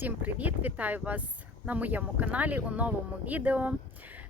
Всім привіт! Вітаю вас на моєму каналі у новому відео.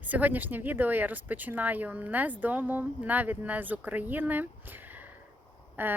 Сьогоднішнє відео я розпочинаю не з дому, навіть не з України.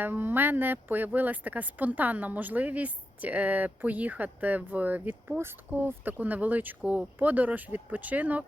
У мене з'явилася така спонтанна можливість е, поїхати в відпустку, в таку невеличку подорож, відпочинок.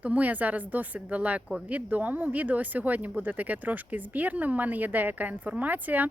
Тому я зараз досить далеко від дому. Відео сьогодні буде таке трошки збірним. У мене є деяка інформація е,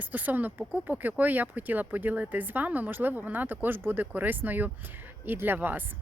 стосовно покупок, якою я б хотіла поділитися з вами. Можливо, вона також буде корисною і для вас.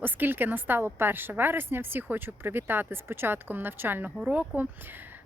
Оскільки настало 1 вересня, всі хочу привітати з початком навчального року.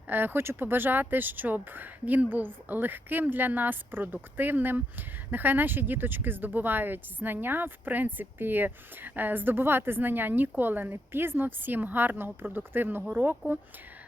Е, Хочу побажати, щоб він був легким для нас, продуктивним. Нехай наші діточки здобувають знання. В принципі, е, здобувати знання ніколи не пізно. Всім гарного продуктивного року.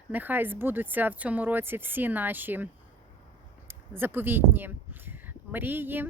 Нехай збудуться в цьому році всі наші заповітні мрії.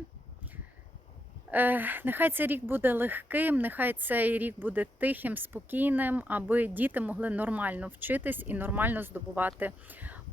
Е, Нехай цей рік буде легким, нехай цей рік буде тихим, спокійним, аби діти могли нормально вчитись і нормально здобувати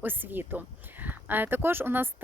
освіту. Е, Також у нас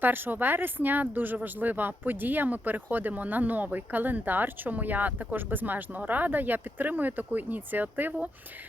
1 вересня дуже важлива подія. Ми переходимо на новий календар, чому я також безмежно рада. Я підтримую таку ініціативу.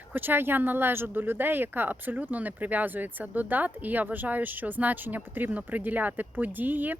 Хоча я належу до людей, яка абсолютно не прив'язується до дат, і я вважаю, що значення потрібно приділяти події,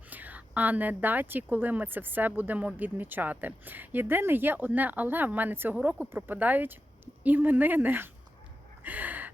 а не даті, коли ми це все будемо відмічати. Єдине є одне, але в мене цього року пропадають іменини.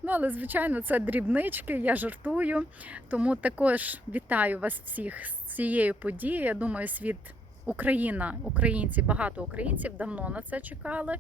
Ну, але, звичайно, це дрібнички, я жартую. Тому також вітаю вас всіх з цією подією. Я думаю, світ Україна, українці, багато українців давно на це чекали.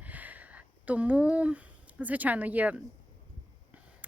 Тому, звичайно, є.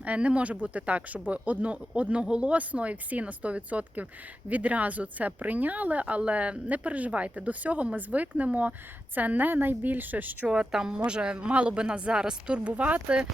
е, Не може бути так, щоб одно, одноголосно і всі на 100% відразу це прийняли, але не переживайте, до всього ми звикнемо. Це не найбільше, що там може мало би нас зараз турбувати.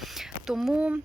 Тому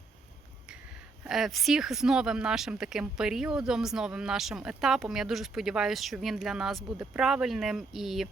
всіх з новим нашим таким періодом, з новим нашим етапом. Я дуже сподіваюся, що він для нас буде правильним і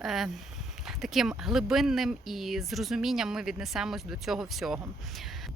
е, таким глибинним і з розумінням ми віднесемось до цього всього.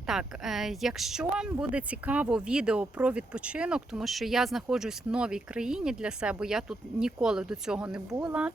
Так, е, якщо буде цікаво відео про відпочинок, тому що я знаходжусь в новій країні для себе, я тут ніколи до цього не була.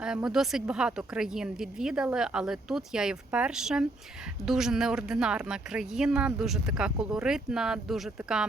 Е, Ми досить багато країн відвідали, але тут я і вперше. Дуже неординарна країна, дуже така колоритна, дуже така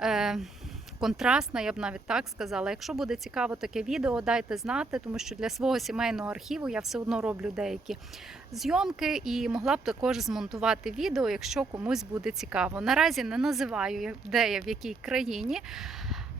е, контрастна, я б навіть так сказала. Якщо буде цікаво таке відео, дайте знати, тому що для свого сімейного архіву я все одно роблю деякі зйомки і могла б також змонтувати відео, якщо комусь буде цікаво. Наразі не називаю, де я в якій країні.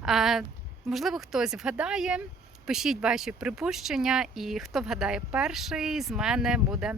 А, можливо, хтось вгадає. Пишіть ваші припущення, і хто вгадає перший, з мене буде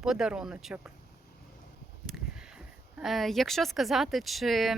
подаруночок. Е, Якщо сказати, чи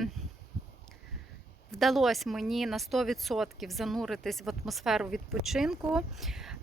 вдалося мені на 100% зануритись в атмосферу відпочинку,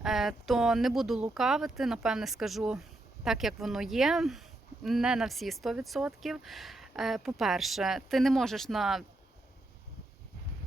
е, то не буду лукавити, напевне, скажу так, як воно є, не на всі 100%. Е, По-перше, ти не можеш на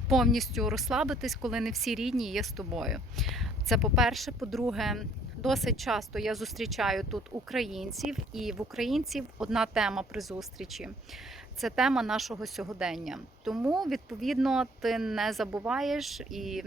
повністю розслабитись, коли не всі рідні є з тобою. Це по-перше. По-друге, досить часто я зустрічаю тут українців, і в українців одна тема при зустрічі це тема нашого сьогодення. Тому, відповідно, ти не забуваєш і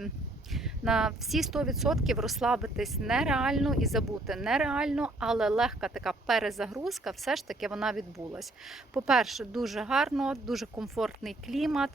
на всі 100% розслабитись нереально і забути нереально, але легка така перезагрузка, все ж таки вона відбулась. По-перше, дуже гарно, дуже комфортний клімат,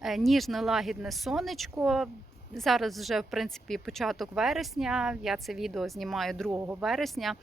е, ніжне лагідне сонечко. Зараз вже, в принципі, початок вересня. Я це відео знімаю 2 вересня.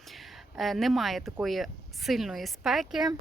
Е, Немає такої сильної спеки.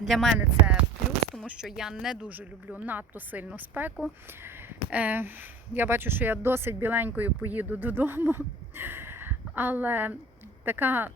Для мене це плюс, тому що я не дуже люблю надто сильну спеку. Е, Я бачу, що я досить біленькою поїду додому. Але така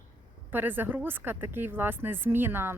перезагрузка, такий, власне, зміна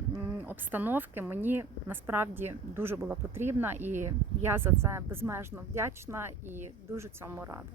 обстановки мені насправді дуже була потрібна, і я за це безмежно вдячна і дуже цьому рада.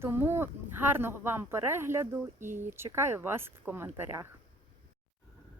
Тому гарного вам перегляду і чекаю вас в коментарях.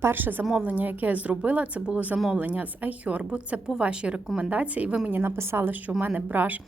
Перше замовлення, яке я зробила, це було замовлення з iHerb. Це по вашій рекомендації. Ви мені написали, що в мене браш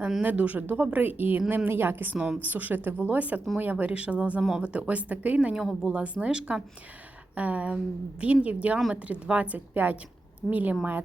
е, не дуже добрий і ним неякісно сушити волосся, тому я вирішила замовити ось такий. На нього була знижка. Е, Він є в діаметрі 25 мм.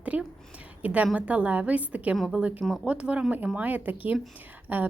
Іде металевий з такими великими отворами і має такі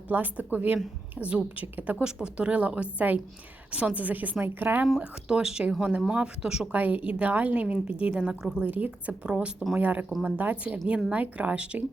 пластикові зубчики. Також повторила ось цей сонцезахисний крем. Хто ще його не мав, хто шукає ідеальний, він підійде на круглий рік. Це просто моя рекомендація. Він найкращий.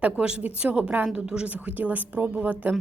Також від цього бренду дуже захотіла спробувати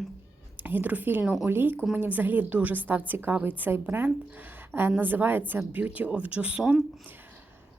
гідрофільну олійку. Мені взагалі дуже став цікавий цей бренд. Е, Називається Beauty of Joseon.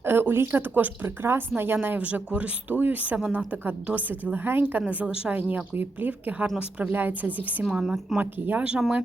Е, Олійка також прекрасна, я нею вже користуюся. Вона така досить легенька, не залишає ніякої плівки, гарно справляється зі всіма макіяжами,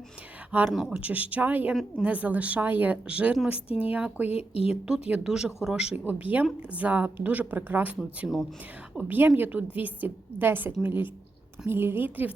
гарно очищає, не залишає жирності ніякої. І тут є дуже хороший об'єм за дуже прекрасну ціну. Об'єм є тут 210 мл.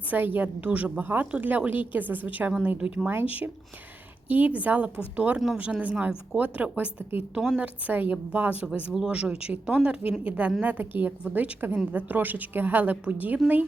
Це є дуже багато для олійки, зазвичай вони йдуть менші. І взяла повторно, вже не знаю вкотре, ось такий тонер. Це є базовий зволожуючий тонер. Він іде не такий, як водичка, він іде трошечки гелеподібний.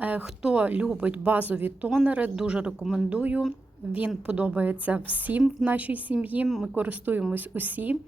Е, Хто любить базові тонери, дуже рекомендую. Він подобається всім в нашій сім'ї. Ми користуємось усі,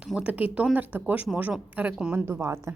тому такий тонер також можу рекомендувати.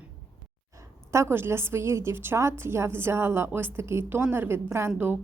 Також для своїх дівчат я взяла ось такий тонер від бренду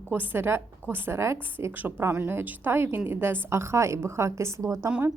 Coserex, якщо правильно я читаю, він іде з АХ і БХ кислотами.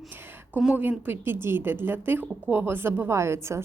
Кому він підійде? Для тих, у кого забиваються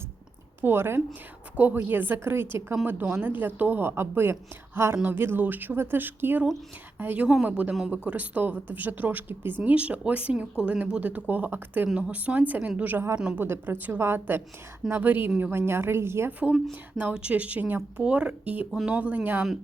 пори, в кого є закриті камедони для того, аби гарно відлущувати шкіру. Е, Його ми будемо використовувати вже трошки пізніше, осінню, коли не буде такого активного сонця. Він дуже гарно буде працювати на вирівнювання рельєфу, на очищення пор і оновлення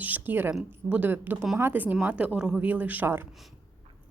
шкіри. Буде допомагати знімати ороговілий шар.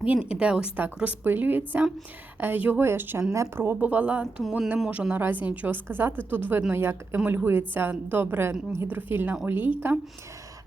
Він іде ось так, розпилюється. Е, Його я ще не пробувала, тому не можу наразі нічого сказати. Тут видно, як емульгується добре гідрофільна олійка.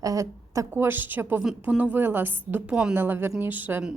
Е, Також ще поновила, доповнила вірніше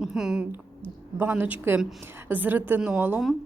баночки з ретинолом.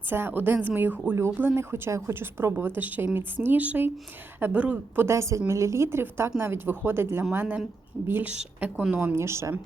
Це один з моїх улюблених, хоча я хочу спробувати ще й міцніший. Е, Беру по 10 мл, так навіть виходить для мене більш економніше.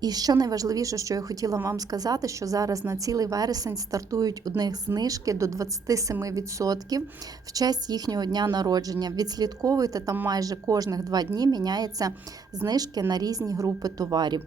І що найважливіше, що я хотіла вам сказати, що зараз на цілий вересень стартують у них знижки до 27% в честь їхнього дня народження. Відслідковуйте там майже кожних два дні міняються знижки на різні групи товарів.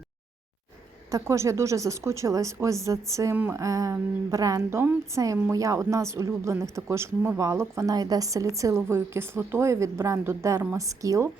Також я дуже заскучилась ось за цим ем, брендом. Це моя одна з улюблених також вмивалок. Вона йде з саліциловою кислотою від бренду Dermaskill.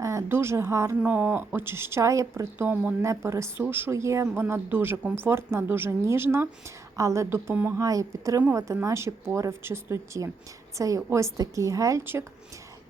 Е, Дуже гарно очищає, при тому не пересушує. Вона дуже комфортна, дуже ніжна, але допомагає підтримувати наші пори в чистоті. Це ось такий гельчик.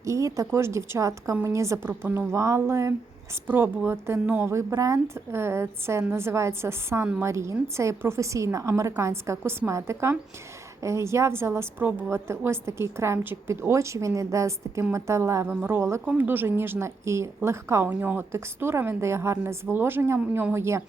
І також дівчатка мені запропонували спробувати новий бренд. Е, Це називається Sun Marine. Це професійна американська косметика. Е, Я взяла спробувати ось такий кремчик під очі. Він іде з таким металевим роликом. Дуже ніжна і легка у нього текстура. Він дає гарне зволоження. У нього є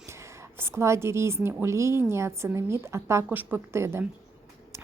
в складі різні олії, ніацинамід, а також пептиди.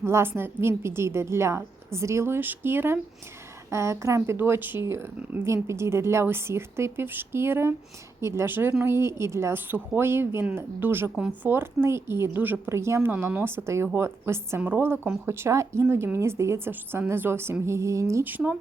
Власне, він підійде для зрілої шкіри. Е, Крем під очі він підійде для усіх типів шкіри, і для жирної, і для сухої. Він дуже комфортний і дуже приємно наносити його ось цим роликом. Хоча іноді мені здається, що це не зовсім гігієнічно.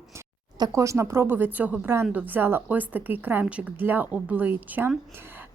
Також на пробу від цього бренду взяла ось такий кремчик для обличчя.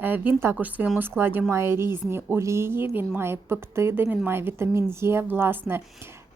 Е, Він також в своєму складі має різні олії, він має пептиди, він має вітамін Е. Власне,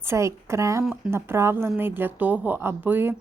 цей крем направлений для того, аби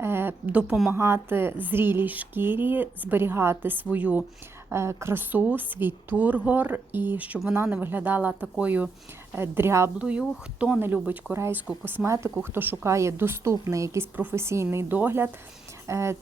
е, допомагати зрілій шкірі зберігати свою е, красу, свій тургор, і щоб вона не виглядала такою е, дряблою. Хто не любить корейську косметику, хто шукає доступний якийсь професійний догляд,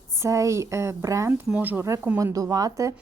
цей бренд можу рекомендувати.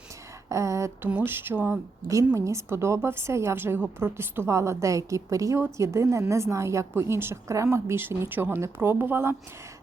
Е, Тому що він мені сподобався. Я вже його протестувала деякий період. Єдине, не знаю, як по інших кремах, більше нічого не пробувала.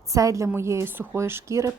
Цей для моєї сухої шкіри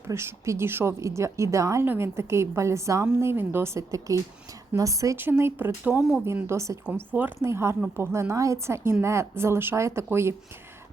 підійшов ідеально. Він такий бальзамний, він досить такий насичений, при тому він досить комфортний, гарно поглинається і не залишає такої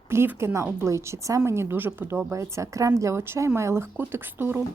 плівки на обличчі. Це мені дуже подобається. Крем для очей має легку текстуру,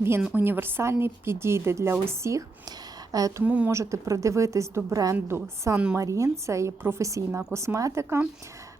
він універсальний, підійде для усіх. Е, Тому можете придивитись до бренду San Marine, це є професійна косметика.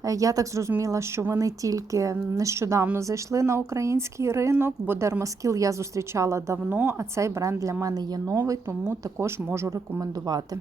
Е, Я так зрозуміла, що вони тільки нещодавно зайшли на український ринок, бо Дермаскіл я зустрічала давно, а цей бренд для мене є новий, тому також можу рекомендувати.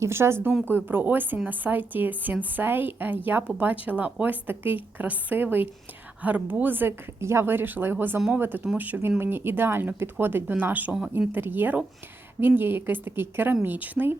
І вже з думкою про осінь на сайті Сінсей я побачила ось такий красивий гарбузик. Я вирішила його замовити, тому що він мені ідеально підходить до нашого інтер'єру. Він є якийсь такий керамічний.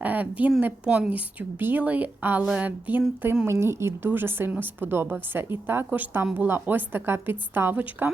Е, Він не повністю білий, але він тим мені і дуже сильно сподобався. І також там була ось така підставочка.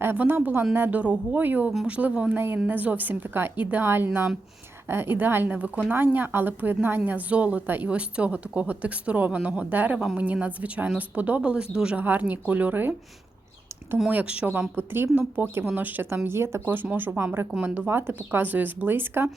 Е, Вона була недорогою, можливо, в неї не зовсім така ідеальна, ідеальне виконання, але поєднання золота і ось цього такого текстурованого дерева мені надзвичайно сподобалось. Дуже гарні кольори. Тому, якщо вам потрібно, поки воно ще там є, також можу вам рекомендувати, показую зблизька,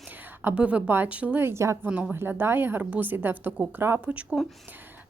аби ви бачили, як воно виглядає. Гарбуз йде в таку крапочку.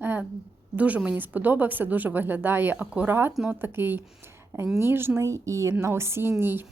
Е, Дуже мені сподобався, дуже виглядає акуратно, такий е, ніжний і на осінній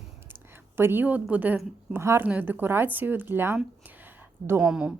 період буде гарною декорацією для дому.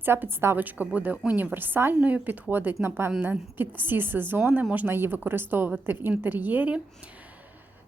Ця підставочка буде універсальною, підходить, напевне, під всі сезони, можна її використовувати в інтер'єрі.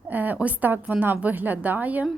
Е, Ось так вона виглядає.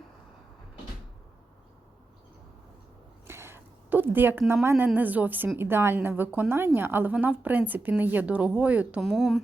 Тут, як на мене, не зовсім ідеальне виконання, але вона, в принципі, не є дорогою, тому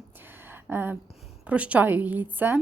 е, прощаю їй це.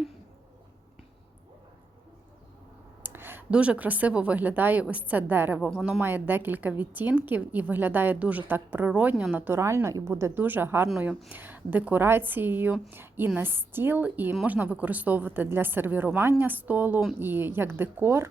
Дуже красиво виглядає ось це дерево. Воно має декілька відтінків і виглядає дуже так природньо, натурально і буде дуже гарною декорацією і на стіл, і можна використовувати для сервірування столу і як декор.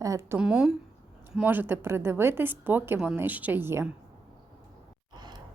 Е, Тому можете придивитись, поки вони ще є.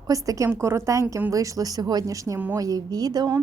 Ось таким коротеньким вийшло сьогоднішнє моє відео.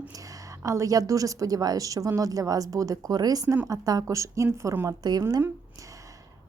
Але я дуже сподіваюся, що воно для вас буде корисним, а також інформативним.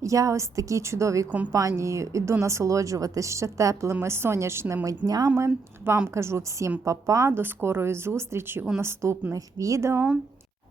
Я ось такій чудовій компанії іду насолоджуватись ще теплими сонячними днями. Вам кажу всім па-па, до скорої зустрічі у наступних відео.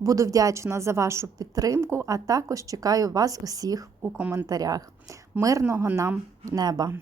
Буду вдячна за вашу підтримку, а також чекаю вас усіх у коментарях. Мирного нам неба!